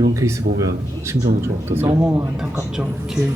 이런 케이스 보면 심정은 좀 어떠세요? 너무 안타깝죠. 이렇게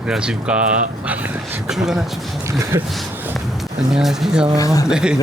안녕하십니까. 출근하시고. 안녕하세요. 네.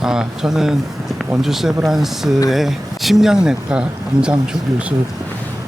아, 저는 원주 세브란스의 심장내과 임상조 교수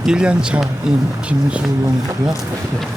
1년 차인 김수용이고요.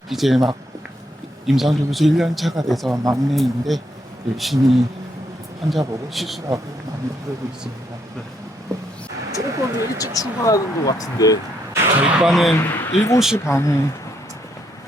이제 막 임상조 교수 1년 차가 돼서 막내인데 열심히 환자 보고 시술하고 많이 배우고 있습니다. 조금 일찍 출근하는 것 같은데. 저희 과는 7시 반에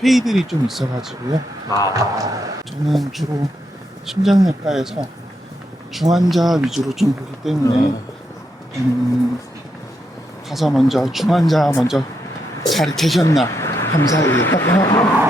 회의들이 좀 있어가지고요. 아, 저는 주로 심장내과에서 중환자 위주로 좀 보기 때문에 음, 가서 먼저 중환자 먼저 잘 계셨나 감사히 확인하고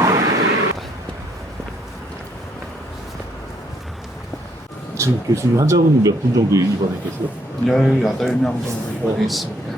지금 교수님 환자분 몇 분 정도 입원해 계세요? 18명 정도 입원해 있습니다.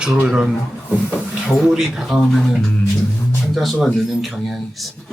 주로 이런 겨울이 다가오면 은 환자 수가 느는 경향이 있습니다.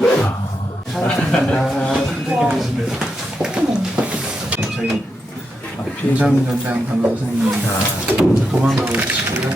사랑합니다. 저희 빈장 전장 간호 선생님입니다. 도망가고 계시고요.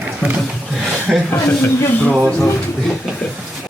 부러워서.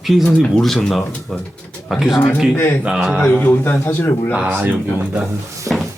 피해 선생님 모르셨나? 봐요. 아, 교수님께? 아는데 제가 여기 온다는 사실을 아, 몰랐어요. 여기 온다는.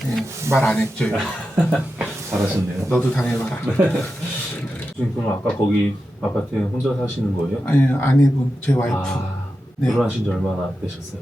네, 말안 했죠. 이거. 잘하셨네요. 너도 당해봐라. 교수님, 그럼 아까 거기 아파트에 혼자 사시는 거예요? 아니 아내분, 제 와이프. 아, 네. 결혼하신 지 얼마나 되셨어요?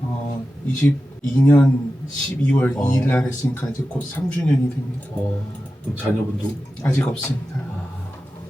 어, 22년 12월 어. 2일 날 했으니까 이제 곧 3주년이 됩니다. 어, 그럼 자녀분도? 아직 없습니다. 아,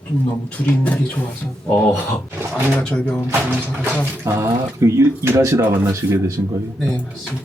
좀 너무 둘이 있는 게 좋아서 어, 아내가 저희 병원 간호사라서 아, 그 일, 일하시다 만나시게 되신 거예요? 네 맞습니다.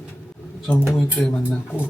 전공회 때 만났고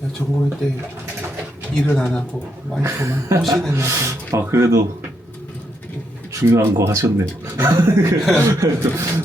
제가 전공회 때 일은 안 하고 와이프만 꼬시는 여자 아, 그래도 중요한 거 하셨네.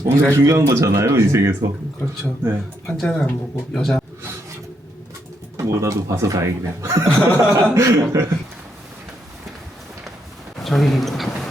엄청 일할 중요한 거잖아요, 인생에서. 그렇죠. 네. 환자는 안 보고 여자 뭐라도 봐서 다행이네요. 저희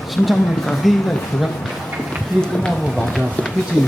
심장내과 회의가 있고요. 회의 끝나고 마저 회진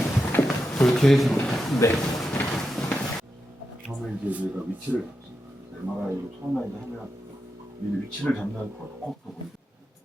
볼 계획입니다. 네. 처음에 이제 저희가 위치를 MRI로 처음에 이제 하면 이 위치를 잡는 컷도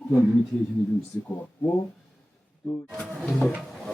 그런 리미테이션이 좀 있을 것 같고 또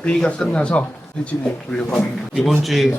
회의가 끝나서 회진을 보려고 합니다. 이번 주에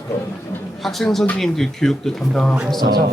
학생 선생님들 교육도 담당하고 있어서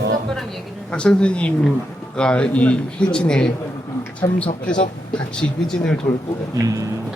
학생 선생님과 이 회진에 참석해서 같이 회진을 돌고 음,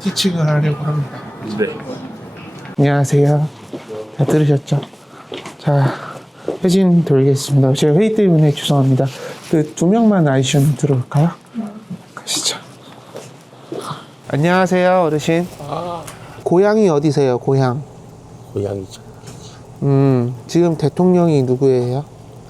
티칭을 하려고 합니다. 네. 안녕하세요. 다 들으셨죠? 자, 회진 돌겠습니다. 제가 회의 때문에 죄송합니다. 그 두 명만 아이션 들어올까요? 가시죠. 안녕하세요, 어르신. 고향이 어디세요, 고향? 고양이죠. 음, 지금 대통령이 누구예요?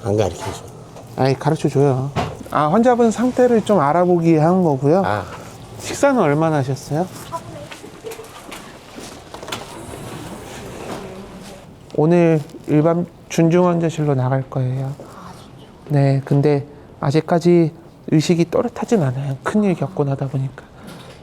안 가르쳐줘. 아이, 가르쳐 줘요. 아, 환자분 상태를 좀 알아보기 한 거고요. 아, 식사는 얼마나 하셨어요? 오늘 일반 준중 환자실로 나갈 거예요. 네, 근데 아직까지 의식이 또렷하진 않아요. 큰일 겪고 나다 보니까.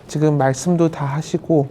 지금 말씀도 다 하시고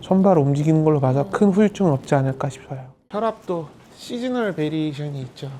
손발 움직이는 걸로 봐서 큰 후유증은 없지 않을까 싶어요. 혈압도 시즈널 베리에이션이 있죠.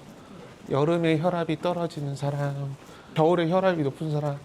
여름에 혈압이 떨어지는 사람, 겨울에 혈압이 높은 사람,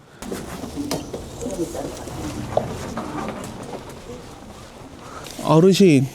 어르신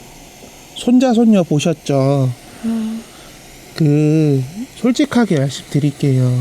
손자 손녀 보셨죠? 그 솔직하게 말씀드릴게요.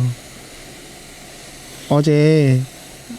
어제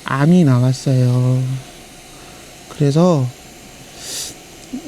암이 나왔어요. 그래서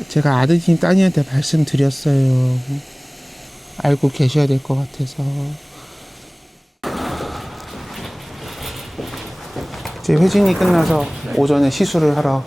제가 아드님 따님한테 말씀드렸어요. 알고 계셔야 될 것 같아서. 이제 회진이 끝나서 오전에 시술을 하러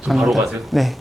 지금 바로 갑니다. 가세요? 네.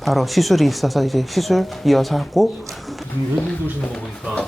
바로 시술이 있어서 이제 시술 이어서 하고 지금 회진 도시는 거 보니까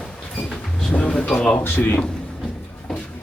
심장내과가 확실히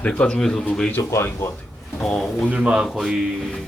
내과 중에서도 메이저 과인 것 같아요. 어, 오늘만 거의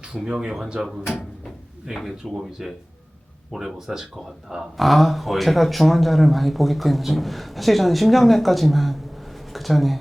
두 명의 환자분에게 조금 이제 오래 못 사실 것 같다. 아 거의. 제가 중환자를 많이 보기 때문에 사실 저는 심장내과지만 그 전에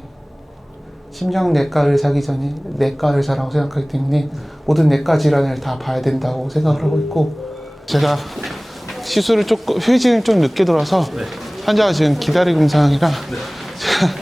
심장내과 의사기 전에 내과 의사라고 생각하기 때문에 모든 내과 질환을 다 봐야 된다고 생각을 하고 있고 제가 시술을 조금 휴진을 좀 늦게 돌아서 네. 환자가 지금 기다리고 있는 상황이라 제가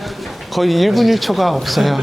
거의 1분 1초가 없어요.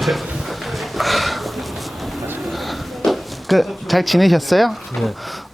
그, 잘 지내셨어요?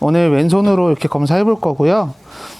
오늘 왼손으로 이렇게 검사해 볼 거고요.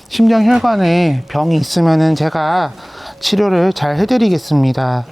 심장 혈관에 병이 있으면은 제가 치료를 잘 해드리겠습니다.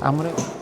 아무래도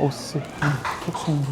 오스, 응, 톡신기.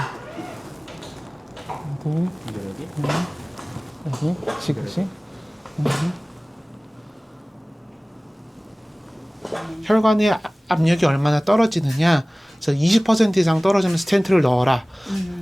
어디? 응, 여기, 지그시. 혈관의 아- 압력이 얼마나 떨어지느냐. 그래서 20% 이상 떨어지면 스텐트를 넣어라.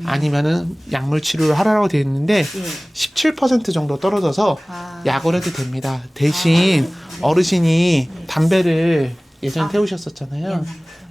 아니면은 약물 치료를 하라고 되어 있는데 17% 정도 떨어져서 아. 약을 해도 됩니다. 대신 어르신이 담배를 예전에 태우셨었잖아요.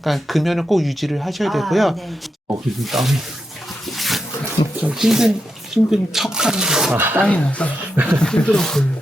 그러니까 금연을 꼭 유지를 하셔야 되고요. 아, 네. 어, 교수님 땀이. 좀 힘든 힘든 척하는 거 땀이 나서 힘들어 보여요.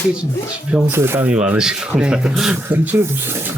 이게 좀 평소에 땀이 많으신 네. 건가요? 눈치를 보세요.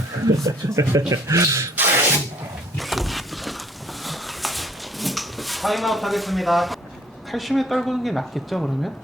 타임아웃 하겠습니다. 칼슘에 떨구는 게 낫겠죠, 그러면?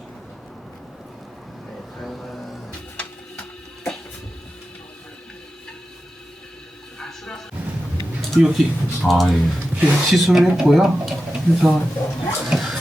여기 아 예. 이렇게 시술을 했고요. 그래서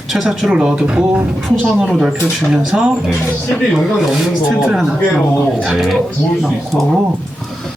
철사줄을 넣어두고 풍선으로 넓혀주면서 CD 용량이 없는 거 스텐트를 하나 두 개로 네. 부을 수 있어. 넣고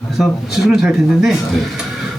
그래서 시술은 잘 됐는데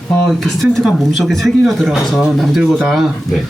어, 이렇게 스텐트가 몸속에 세 개가 들어가서 남들보다 네.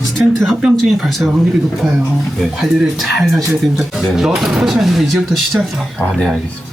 스텐트 합병증이 발생할 확률이 높아요. 네. 관리를 잘 하셔야 됩니다. 네, 네. 넣었다 끝이 아니라 이제부터 시작이에요. 아 네 알겠습니다.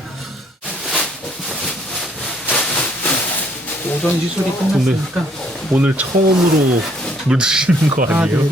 오전 시술이 끝났으니까 오늘 처음으로 물 드시는 거 아, 네, 아니에요? 네.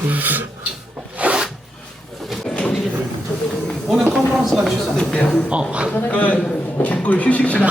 오늘 컨퍼런스가 취소됐대요. 어. 그 개꿀 휴식 시간.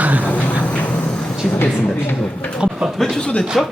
취소됐습니다. 왜 취소됐죠?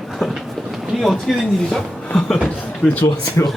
이게 어떻게 된 일이죠? 왜 좋아하세요?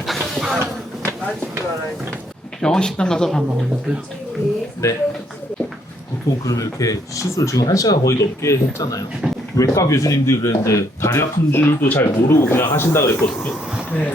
영어 식당 가서 밥 먹으려고요. 네. 보통 그 이렇게 시술 지금 한 시간 거의 넘게 했잖아요. 외과 교수님들이 그랬는데 다리 아픈 줄도 잘 모르고 그냥 하신다 그랬거든요. 네.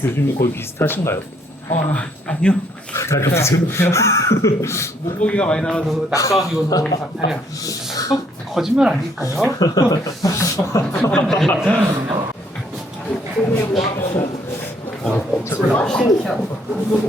교수님 거의 비슷하신가요? 어, 아니요. 다리 아프세요? 몸무게가 많이 나가서 입어서 다리 아프죠. 어, 거짓말 아닐까요?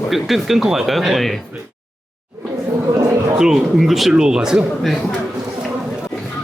끈, 끈, 끊고 갈까요? 네. 그럼 응급실로 가세요? 네.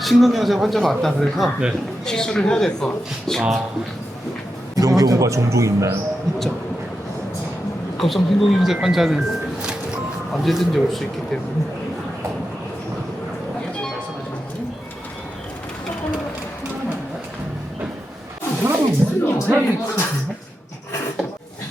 심근경색 환자가 왔다 그래서 네. 시술을 해야 될 것 같아요. 아. 이런 경우가 종종 있나요? 있죠. 급성 심근경색 환자는 언제든지 올 수 있기 때문에.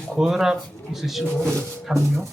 고혈압 있으시고 담요,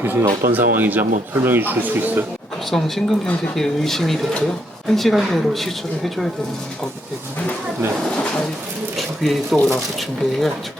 교수님 어떤 상황인지 한번 설명해 주실 수 있어요? 급성 심근경색이 의심이 됐고요. 한 시간 내로 시술을 해줘야 되는 거기 때문에 네. 빨리 준비 또 나서 준비해야죠.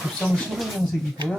급성 심근경색이고요.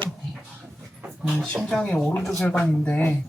음, 심장의 오른쪽 혈관인데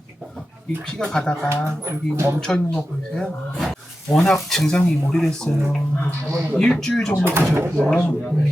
이 피가 가다가 여기 멈춰 있는 거 보이세요? 워낙 증상이 오래됐어요. 일주일 정도 되셨고요.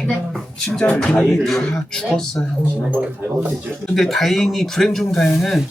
심장 근육이 다 죽었어요. 근데 다행히 불행 중 다행은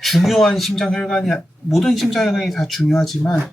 중요한 심장 혈관이 모든 심장 혈관이 다 중요하지만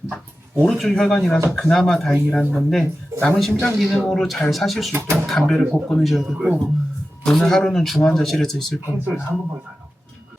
오른쪽 혈관이라서 그나마 다행이라는 건데 남은 심장 기능으로 잘 사실 수 있도록 담배를 꼭 끊으셔야 되고 오늘 하루는 중환자실에서 있을 겁니다.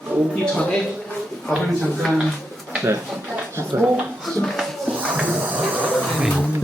오기 전에 밥을 잠깐 네.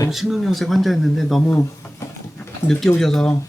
너무 심근경색 환자였는데 너무 늦게 오셔서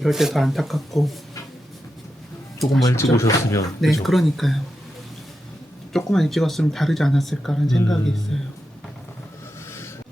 이럴 때 더 안타깝고 조금 일찍 오셨으면. 네 그죠? 그러니까요 조금만 일찍 왔으면 다르지 않았을까라는 생각이 음. 있어요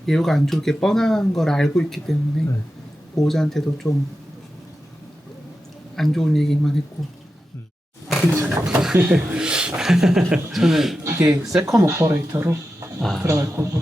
예후가 안 좋게 뻔한 걸 알고 있기 때문에 네. 보호자한테도 좀 안 좋은 얘기만 했고 음. 저는 이게 세컨 오퍼레이터로 아. 들어갈 거고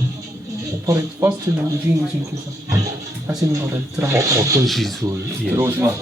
오퍼레이터 퍼스트는 유진 교수님께서 하시는 거를 어, 들어갈 거고 어떤 시술이에요? 들어오시면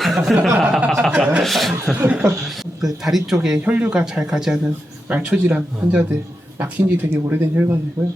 그 다리 쪽에 혈류가 잘 가지 않은 말초질환 환자들 막힌 지 되게 오래된 혈관이고요.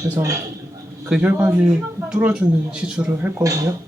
그래서 그 혈관을 뚫어주는 시술을 할 거고요.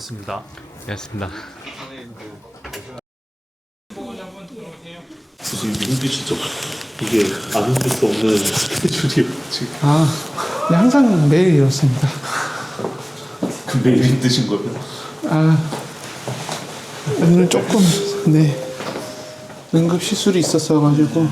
수고하셨습니다. 고맙습니다. 힘드시죠? 이게 안 힘들 수 없는 스케줄이에요 지금. 아, 네, 항상 매일 이렇습니다. 근데 힘드신 거예요? 아, 오늘 조금, 네. 응급 시술이 있었어가지고.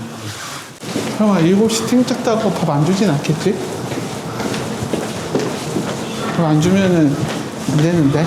형아, 7시 팀 짰다고 밥 안 주진 않겠지? 밥 안 주면은 안 되는데.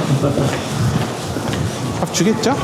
밥 주겠죠?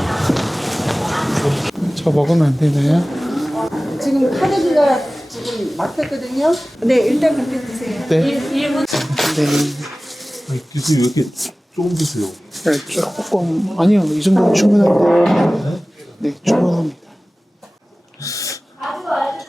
저 먹으면 안 되나요? 지금 카드비가 지금 막혔거든요. 네, 일단 그렇게 드세요. 네. 네. 아니 왜 이렇게 조금 드세요? 네, 조금, 아니요, 이 정도면 충분합니다. 네, 충분합니다.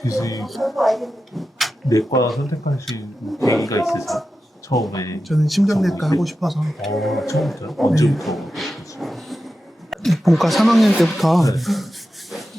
교수님 내과 선택하신 계기가 있으세요? 처음에 저는 심장내과 하고 싶어서 어, 처음부터요? 언제부터? 본과 3학년 때부터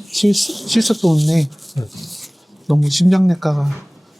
실, 실습도 온데 너무 심장내과가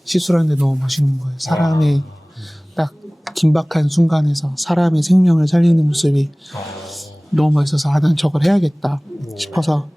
시술하는데 너무 멋있는 거예요. 사람의 딱 긴박한 순간에서 사람의 생명을 살리는 모습이 너무 멋있어서 아, 난 저걸 해야겠다 싶어서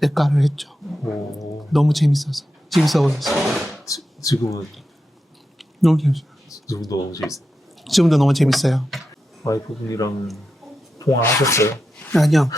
내과를 했죠. 어, 너무 재밌어서. 재밌어 보였어요. 지, 지금은 너무 재밌어요. 지금도 너무 재밌어요. 지금도 너무 재밌어요. 와이프분이랑 통화하셨어요? 아니요.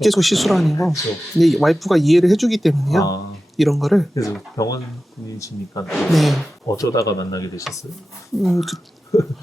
계속 시술하는 거. 근데 와이프가 이해를 해주기 때문에요. 아, 이런 거를. 그래서 병원 분이시니까 네. 어쩌다가 만나게 되셨어요? 음, 그,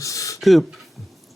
그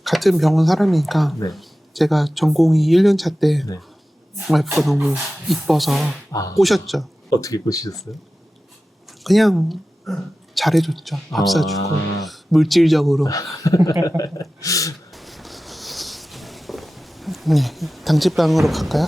같은 병원 사람이니까 네. 제가 전공이 1년 차 때 네. 와이프가 너무 이뻐서 아, 꼬셨죠. 어떻게 꼬시셨어요? 그냥 잘해줬죠. 밥 사주고 아, 물질적으로. 네, 당직방으로 갈까요?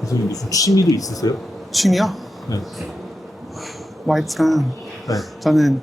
교수님 무슨 취미도 있으세요? 취미요? 네. 와이프랑 네. 저는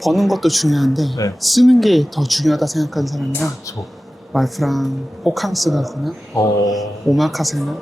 버는 것도 중요한데 네. 쓰는 게 더 중요하다 생각하는 사람이라 저. 와이프랑 호캉스 가거나 어. 오마카세나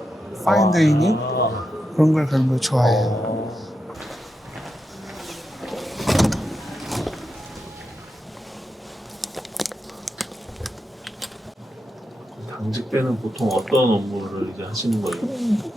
파인다이닝 아, 그런 걸 가는 걸 좋아해요. 당직 때는 보통 어떤 업무를 이제 하시는 거예요?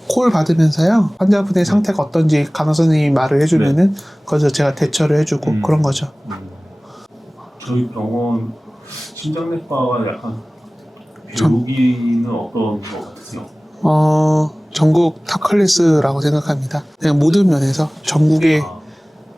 콜 받으면서요 환자분의 상태가 어떤지 간호 선생님이 말을 해주면은 거기서 제가 대처를 해주고 음. 그런 거죠. 저희 병원 심장내과가 약간 전- 여기는 어떤 것 같으세요? 어 전국 탑 클래스라고 생각합니다. 그냥 모든 면에서 전국의 아,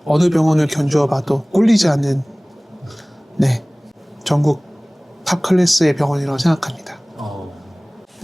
어느 병원을 견주어 봐도 꿀리지 않는 네 전국 탑 클래스의 병원이라고 생각합니다.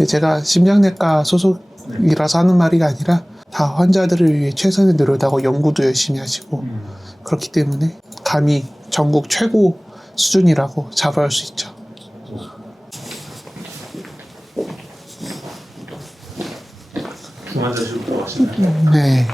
제가 심장내과 소속이라서 하는 말이 아니라 다 환자들을 위해 최선을 다하고 연구도 열심히 하시고 음, 그렇기 때문에 감히 전국 최고 수준이라고 자부할 수 있죠. 네.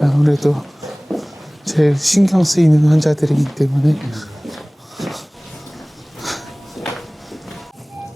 아무래도 제일 신경 쓰이는 환자들이기 때문에.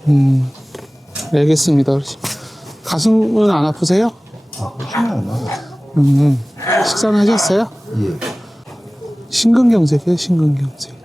음, 알겠습니다. 어르신. 가슴은 안 아프세요? 음, 식사는 하셨어요? 예. 심근경색이에요, 심근경색.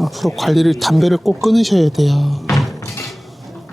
앞으로 관리를 담배를 꼭 끊으셔야 돼요.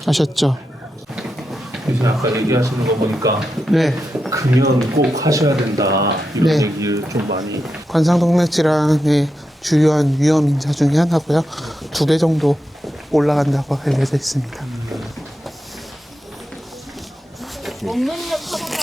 아셨죠? 교수님 아까 얘기하시는 거 보니까 네. 금연 꼭 하셔야 된다 이런 네. 얘기를 좀 많이 관상동맥 질환의 주요한 위험 인자 중에 하나고요. 두 배 정도 올라간다고 알려져 있습니다.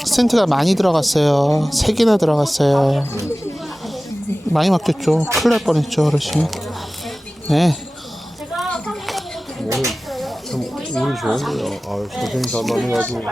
스텐트가 많이 들어갔어요. 세 개나 들어갔어요. 많이 막혔죠. 큰일 날 뻔했죠, 어르신. 네. 운이 좋은데요. 아, 고생 다 많이 가지고.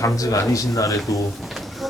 당직 아니신 날에도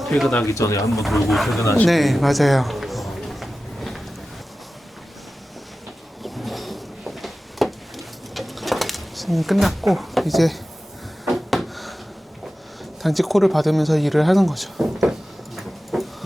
퇴근하기 전에 한번 돌고 퇴근하시고 네, 맞아요. 지금 끝났고, 이제 장치콜을 받으면서 일을 하는 거죠.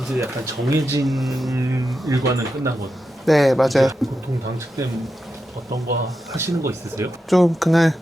이제 약간 정해진 일과는 끝난 거죠. 네, 맞아요. 보통 당직 때는 어떤 거 하시는 거 있으세요? 좀 그날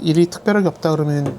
일이 특별하게 없다 그러면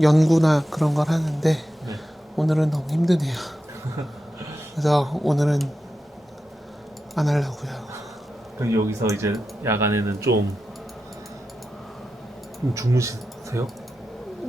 연구나 그런 걸 하는데 오늘은 너무 힘드네요. 그래서 오늘은 안 하려고요. 그럼 여기서 이제 야간에는 좀, 좀 주무시세요?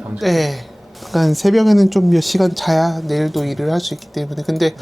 당직 네. 약간 새벽에는 좀 몇 시간 자야 내일도 일을 할 수 있기 때문에 근데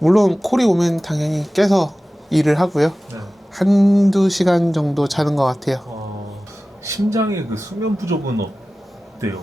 물론 콜이 오면 당연히 깨서 일을 하고요. 네. 한두 시간 정도 자는 것 같아요. 어, 심장의 그 수면 부족은 어때요?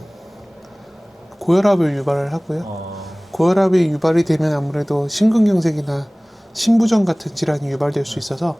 고혈압을 유발을 하고요. 어, 고혈압이 유발이 되면 아무래도 심근경색이나 심부전 같은 질환이 유발될 수 있어서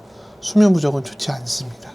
수면 부족은 좋지 않습니다.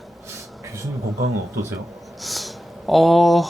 교수님 건강은 어떠세요? 어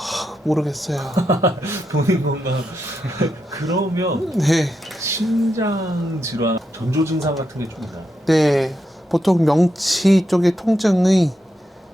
모르겠어요. 본인 건강 그러면 네, 심장 질환 전조 증상 같은 게 좀 있나요? 네 보통 명치 쪽의 통증의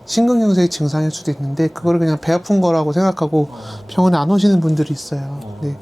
심근경색 증상일 수도 있는데 그거를 그냥 배 아픈 거라고 생각하고 병원에 안 오시는 분들이 있어요. 네,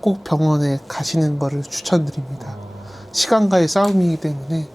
꼭 병원에 가시는 거를 추천드립니다. 시간과의 싸움이기 때문에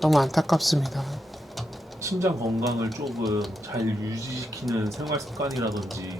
너무 안타깝습니다. 심장 건강을 조금 잘 유지시키는 생활 습관이라든지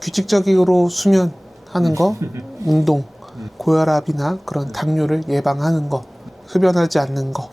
규칙적으로 수면하는 거, 운동, 고혈압이나 그런 당뇨를 예방하는 거, 흡연하지 않는 거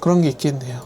그런 게 있겠네요.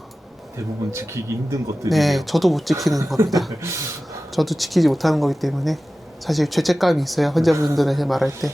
대부분 지키기 힘든 것들이 네, 저도 못 지키는 겁니다. 저도 지키지 못하는 거기 때문에 사실 죄책감이 있어요. 환자분들한테 말할 때.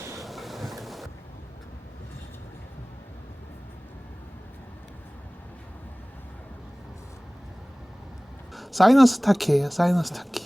사이너스 타키예요. 사이너스 타키.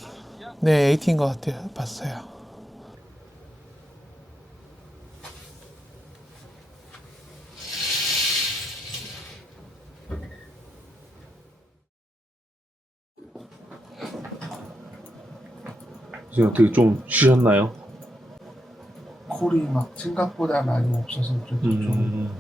네, AT인 것 같아요. 봤어요. 지금 어떻게 좀 쉬셨나요? 콜이 막 생각보다 많이 없어서 좀, 음,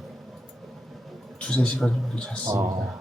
두세 시간 정도 잤습니다.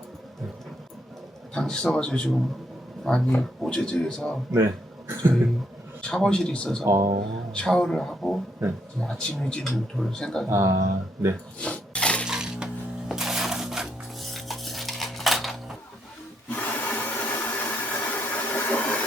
당직 써가지고 지금 많이 꼬재재해서 네. 저희 샤워실이 있어서 어, 샤워를 하고 네. 이제 아침 일찍 돌 생각입니다. 아, 네.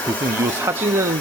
교수님, 이 사진은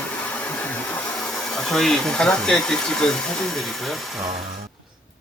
저희 관악대 때 찍은 사진들이고요. 아,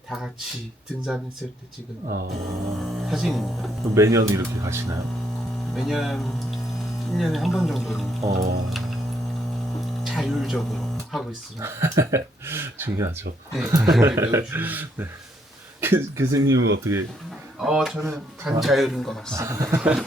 다 같이 등산했을 때 찍은 아, 사진입니다. 매년 이렇게 가시나요? 매년 1년에 한 번 정도는 어, 자율적으로 하고 있습니다. 중요하죠. 네, 매우 중요해요. 교, 교수님은 어떻게? 어, 저는 반자율인 것 같습니다.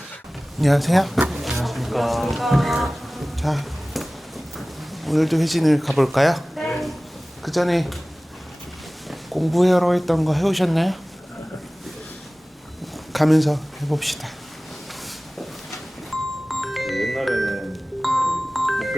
안녕하세요. 안녕하십니까. 자, 오늘도 회진을 가볼까요? 네. 그 전에 공부하러 했던 거 해오셨나요? 가면서 해봅시다.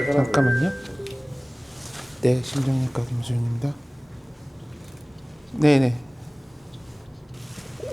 잠깐만요. 네, 심장내과 김수현입니다. 네네.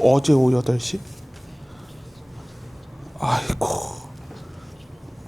어제 오후 8시? 아이고.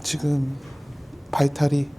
지금 바이탈이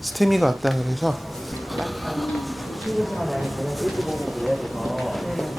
스테미가 왔다 그래서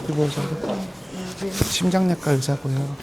그래서 심장내과 의사고요.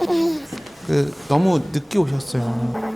그 너무 늦게 오셨어요.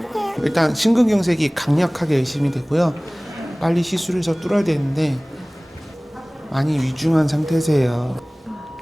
일단 심근경색이 강력하게 의심이 되고요. 빨리 시술해서 뚫어야 되는데 많이 위중한 상태세요.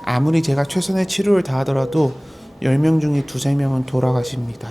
아무리 제가 최선의 치료를 다하더라도 10명 중에 두세 명은 돌아가십니다.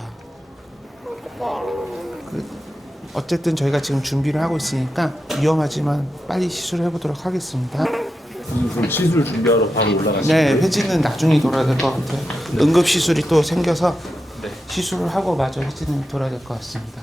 그 어쨌든 저희가 지금 준비를 하고 있으니까 위험하지만 빨리 시술을 해보도록 하겠습니다. 그럼 시술 준비하러 바로 올라가시나요? 네, 회진은 나중에 돌아야 될 것 같아요. 응급 시술이 또 생겨서 네. 시술을 하고 마저 회진은 돌아야 될 것 같습니다.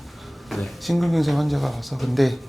네. 심근경색 환자가 와서 근데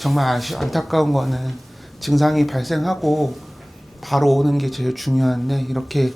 정말 아쉬, 안타까운 거는 증상이 발생하고 바로 오는 게 제일 중요한데 이렇게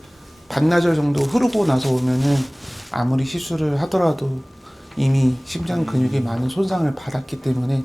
반나절 정도 흐르고 나서 오면은 아무리 시술을 하더라도 이미 심장 근육이 많은 손상을 받았기 때문에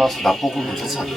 나서 나보고는 좋지 않다.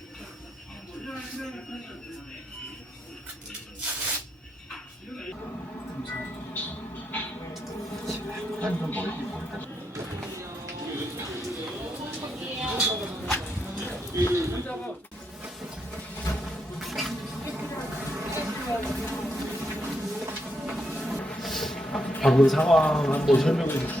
방금 상황 한번 설명해 주실까요?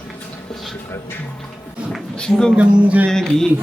심근경색이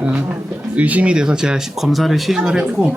어, 의심이 돼서 제가 시- 검사를 시행을 했고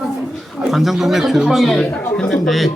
관상동맥 조영술을 했는데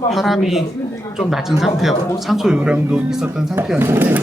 혈압이 좀 낮은 상태였고 산소 요량도 있었던 상태였는데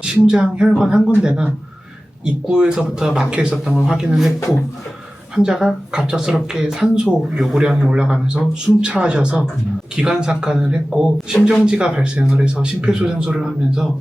심장 혈관 한 군데가 입구에서부터 막혀 있었던 걸 확인을 했고 환자가 갑작스럽게 산소 요구량이 올라가면서 숨차하셔서 기관사칸을 했고 심정지가 발생을 해서 심폐소생술을 하면서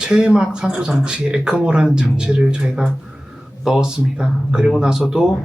체해막 산소 장치 에크모라는 장치를 저희가 넣었습니다. 그리고 나서도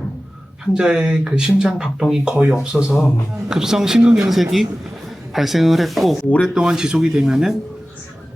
환자의 그 심장 박동이 거의 없어서 급성 심근경색이 발생을 했고 오랫동안 지속이 되면은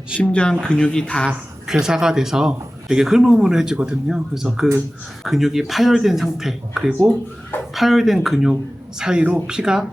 심장 근육이 다 괴사가 돼서 되게 흐물흐물해지거든요. 그래서 그 근육이 파열된 상태 그리고 파열된 근육 사이로 피가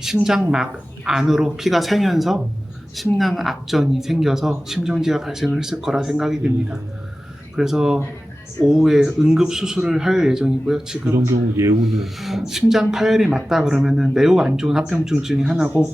심장막 안으로 피가 새면서 심낭 압전이 생겨서 심정지가 발생을 했을 거라 생각이 됩니다. 그래서 오후에 응급 수술을 할 예정이고요. 지금 이런 경우 예우는 심장 파열이 맞다 그러면은 매우 안 좋은 합병증 중에 하나고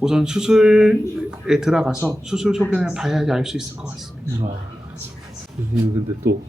우선 수술에 들어가서 수술 소견을 봐야지 알 수 있을 것 같습니다. 아, 근데 또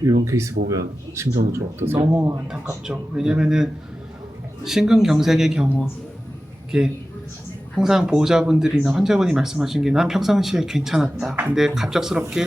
이런 케이스 보면 심정은 좀 어떠세요? 너무 안타깝죠. 왜냐면은 심근경색의 경우 이게 항상 보호자분들이나 환자분이 말씀하신 게 난 평상시에 괜찮았다. 근데 갑작스럽게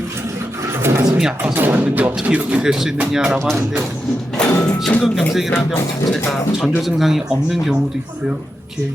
가슴이 아파서 왔는데 어떻게 이렇게 될 수 있느냐라고 하는데 심근경색이라는 병 자체가 전조 증상이 없는 경우도 있고요. 이렇게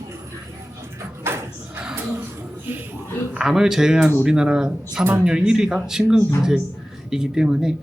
암을 제외한 우리나라 사망률 1위가 심근경색이기 때문에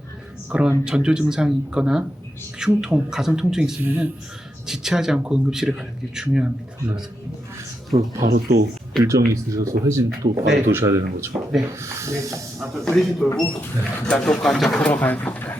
그런 전조 증상이 있거나 흉통, 가슴 통증이 있으면은 지체하지 않고 응급실에 가는 게 중요합니다. 네. 바로 또 일정이 있으셔서 회진 또 바로 네. 도셔야 되는 거죠. 네. 네. 아까 브리지 돌고 앉아 걸어가야 됩니다.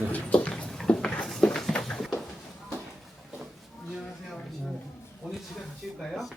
안녕하세요. 오늘 집에 가실까요?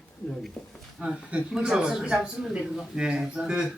아, 뭐 잡수 그 잡수면 돼 그거. 네. 그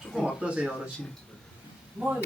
조금 어떠세요, 어르신? 뭐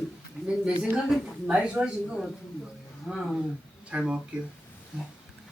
내 내 생각에 많이 좋아진 것 같은데. 어. 잘 먹을게요. 네.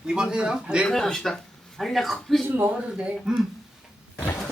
입원해요. 아, 내일 그래. 봅시다. 아니 나 커피 좀 먹어도 돼.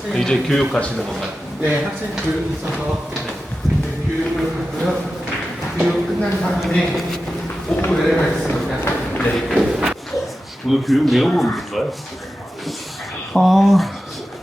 이제 교육 가시는 건가요? 네, 학생 교육이 있어서 네, 교육을 하고요. 교육 끝난 다음에 오후 내려가 있습니다. 오늘 교육 내용은 뭔가요? 어,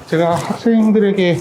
제가 학생들에게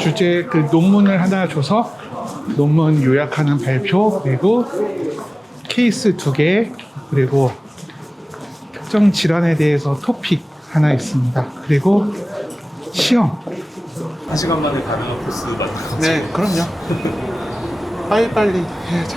주제 그 논문을 하나 줘서 논문 요약하는 발표 그리고 케이스 두 개 그리고 특정 질환에 대해서 토픽 하나 있습니다. 그리고 시험. 한 시간 만에 가능한 코스 거죠? 네, 그럼요. 빨리빨리 해야죠.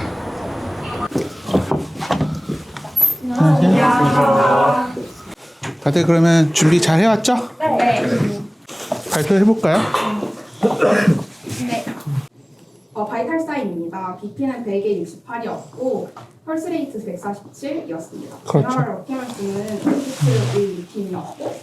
다들 그러면 준비 잘 해왔죠? 네. 발표해볼까요? 어, 바이탈 사인입니다. BP는 100에 68이었고 펄스 레이트 147이었습니다. 그렇죠. 제너럴 어케먼스는 27의 BP이었고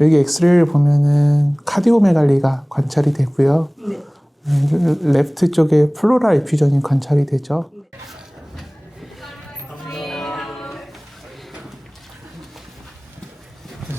여기 엑스레이를 보면은 카디오메갈리가 관찰이 되고요. 네. 음, 레프트 쪽에 플로라 에피전이 관찰이 되죠.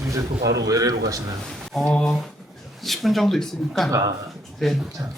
이제 또 바로 외래로 가시나요? 어, 10분 정도 있으니까 아, 네, 자,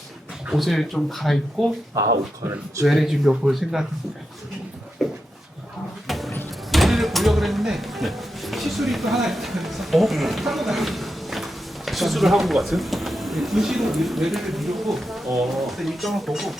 옷을 좀 갈아입고 아, 옷 갈아입죠. 외래 진료 볼 생각입니다. 외래를 보려고 그랬는데 시술이 또 하나 있다면서 어? 하고 나서 시술을 하고 같은? 분시로 외래를 미루고 어, 그때 일정을 보고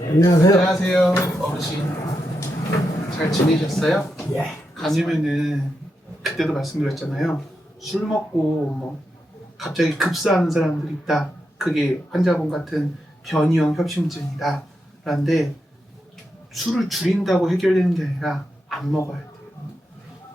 안녕하세요. 안녕하세요. 어르신. 잘 지내셨어요? 예. 가시면은 그때도 말씀드렸잖아요. 술 먹고 뭐 갑자기 급사하는 사람들이 있다. 그게 환자분 같은 변이형 협심증이다. 라는데 술을 줄인다고 해결되는 게 아니라 안 먹어야 돼요.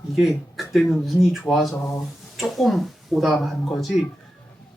이게 그때는 운이 좋아서 조금 오다 만 거지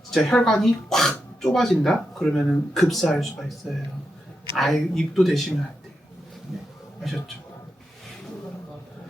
진짜 혈관이 확 좁아진다? 그러면은 급사할 수가 있어요. 아예 입도 대시면 안 돼요. 네, 아셨죠?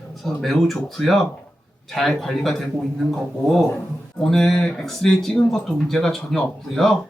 그래서 매우 좋고요. 잘 관리가 되고 있는 거고 오늘 엑스레이 찍은 것도 문제가 전혀 없고요.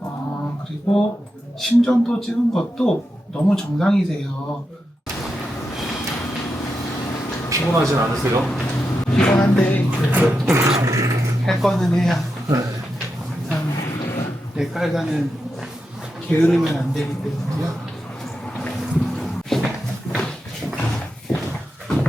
어, 그리고 심전도 찍은 것도 너무 정상이세요. 피곤하진 않으세요? 피곤한데 할 거는 해야 참 내깔가는 게으르면 안 되기 때문에요.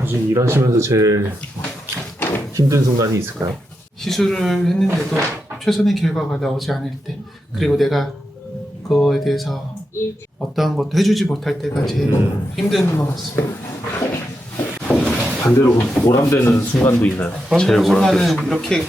요즘 일하시면서 제일 힘든 순간이 있을까요? 시술을 했는데도 최선의 결과가 나오지 않을 때 그리고 내가 그거에 대해서 어떠한 것도 해주지 못할 때가 제일 힘든 것 같습니다. 반대로 그럼 보람되는 순간도 있나요? 그런 순간은 이렇게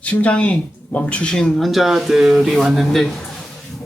심장이 멈추신 환자들이 왔는데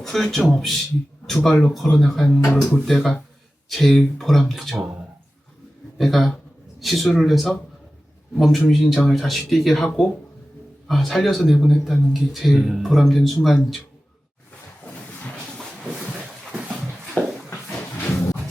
후유증 없이 두 발로 걸어 나가는 걸 볼 때가 제일 보람되죠. 어, 내가 시술을 해서 멈춤 심장을 다시 뛰게 하고 아 살려서 내보냈다는 게 제일 음. 보람된 순간이죠.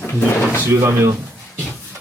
근데 집에 가면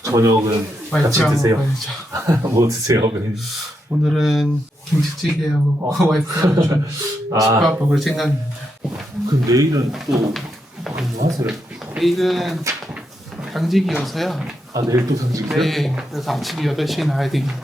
저녁은 같이 와이프랑 드세요? 먹어야죠. 뭐 드세요? 그냥? 오늘은 김치찌개하고 와이프랑 좀 아, 집밥 먹을 생각입니다. 그럼 내일은 또 근무하세요? 내일은 당직이어서요. 아, 내일 또 성직이요? 네, 그래서 아침 8시에 나와야 됩니다.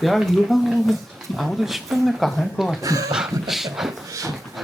내가 이거 방법은 아무도 십병낼까 안할것 같은데.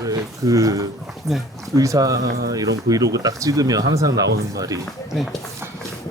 네, 그 네, 의사 이런 브이로그 딱 찍으면 항상 나오는 말이 네.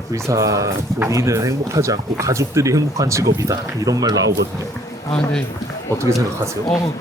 의사 본인은 행복하지 않고 가족들이 행복한 직업이다 이런 말 나오거든요. 아, 네. 어떻게 생각하세요? 어,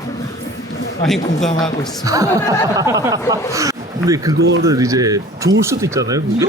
많이 공감하고 있습니다. 근데 그거를 이제 좋을 수도 있잖아요. 그게?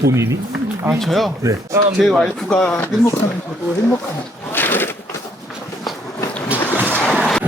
본인이? 아, 저요? 네. 제 와이프가 행복하면 저도 행복합니다.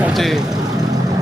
어제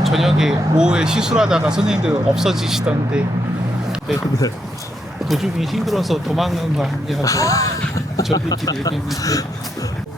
저녁에 오후에 시술하다가 선생님들 없어지시던데 네. 도중에 힘들어서 도망간 거 아니냐고 저희끼리 얘기했는데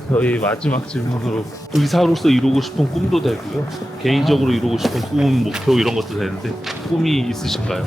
저희 마지막 질문으로 의사로서 이루고 싶은 꿈도 되고요. 개인적으로 이루고 싶은 꿈, 목표 이런 것도 되는데 꿈이 있으신가요?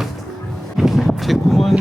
제 꿈은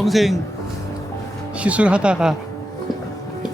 평생 시술하다가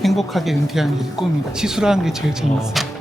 행복하게 은퇴하는 게 꿈이다. 시술하는 게 제일 재밌어요.